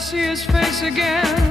see his face again.